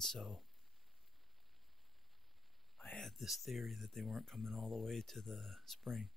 And so I had this theory that they weren't coming all the way to the spring.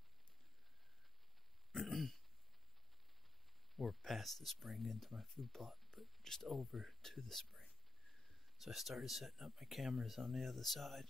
or past the spring into my food plot, but just over to the spring. So I started setting up my cameras on the other side.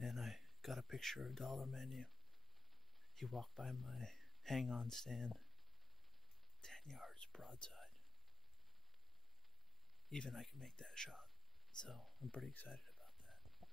And I got a picture of Dollar Menu. He walked by my hang on stand 10 yards broadside. Even I can make that shot. So I'm pretty excited about that.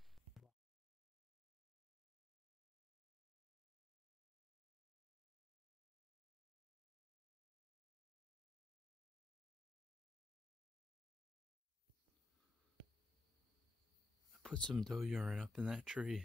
I put some doe urine up in that tree.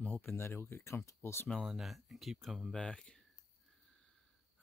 I'm hoping that he'll get comfortable smelling that and keep coming back.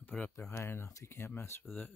I put it up there high enough he can't mess with it.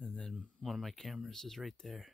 And then one of my cameras is right there.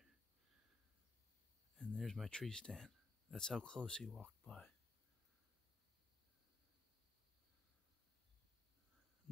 And there's my tree stand. That's how close he walked by.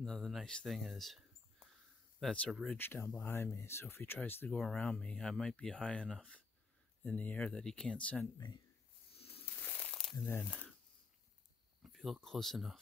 Another nice thing is that's a ridge down behind me. So if he tries to go around me, I might be high enough in the air that he can't scent me. And then if you look close enough,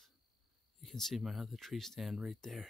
you can see my other tree stand right there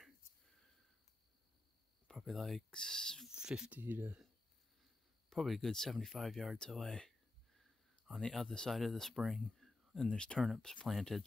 probably like 50 to probably a good 75 yards away on the other side of the spring and there's turnips planted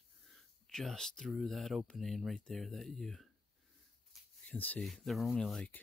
just through that opening right there that you can see. They're only like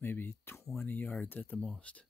maybe 20 yards at the most.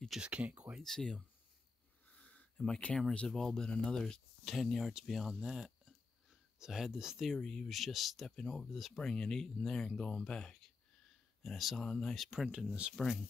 You just can't quite see them and my cameras have all been another 10 yards beyond that. So I had this theory he was just stepping over the spring and eating there and going back and I saw a nice print in the spring.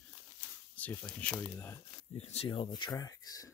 Let's see if I can show you that. You can see all the tracks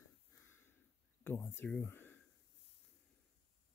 going through,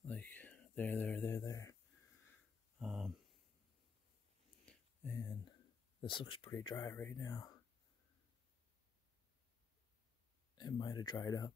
like there, there, there, there. Um, and this looks pretty dry right now. It might have dried up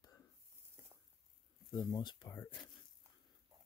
for the most part,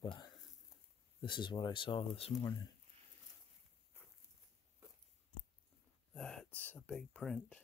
but this is what I saw this morning. That's a big print.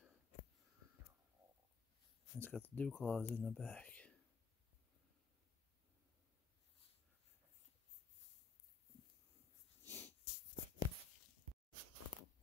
It's got the dew claws in the back.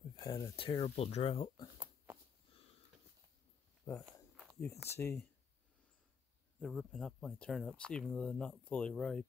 We've had a terrible drought, but you can see they're ripping up my turnips even though they're not fully ripe.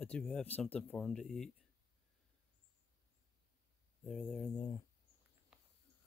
I do have something for them to eat. There, there, and there.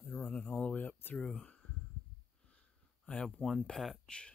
They're running all the way up through. I have one patch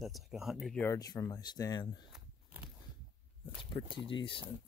that's like a hundred yards from my stand. That's pretty decent.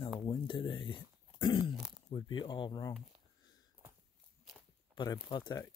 Now the wind today would be all wrong. But I bought that.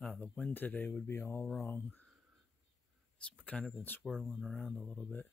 Uh, the wind today would be all wrong. It's kind of been swirling around a little bit.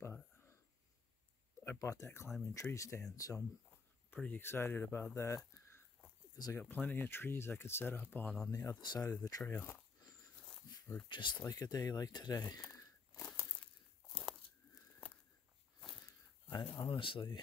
But I bought that climbing tree stand, so I'm pretty excited about that because I got plenty of trees I could set up on on the other side of the trail for just like a day like today. I honestly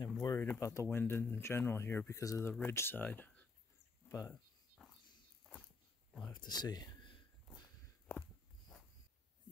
am worried about the wind in general here because of the ridge side, but we'll have to see.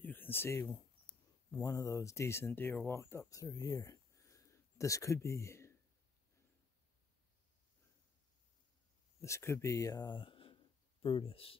You can see one of those decent deer walked up through here. This could be this could be uh, Brutus.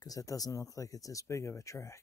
Because that doesn't look like it's as big of a track.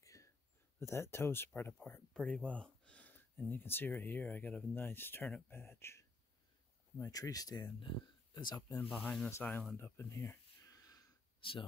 But that toe's spread apart pretty well. And you can see right here, I got a nice turnip patch. My tree stand is up in behind this island up in here. So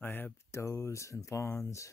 I have does and fawns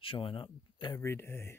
showing up every day.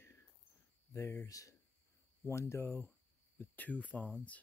There's one doe with two fawns.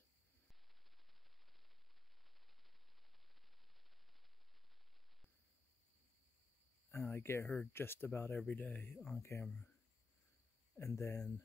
And I get her just about every day on camera. And then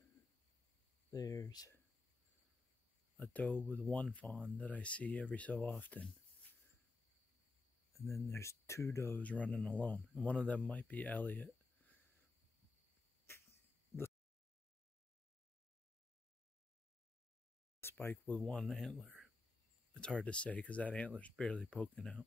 there's a doe with one fawn that I see every so often. And then there's two does running alone. And one of them might be Elliot. The spike with one antler. It's hard to say because that antler's barely poking out.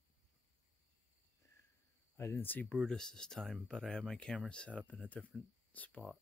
I didn't see Brutus this time, but I have my camera set up in a different spot.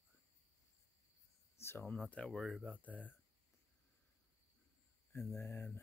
So I'm not that worried about that. And then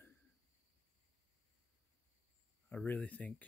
I really think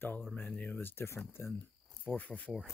dollar menu is different than 4 for 4.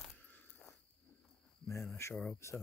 Man, I sure hope so.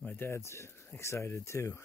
My dad's excited too.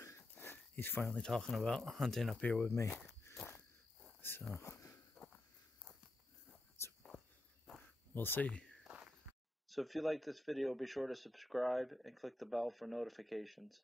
He's finally talking about hunting up here with me. So we'll see. So if you like this video, be sure to subscribe and click the bell for notifications.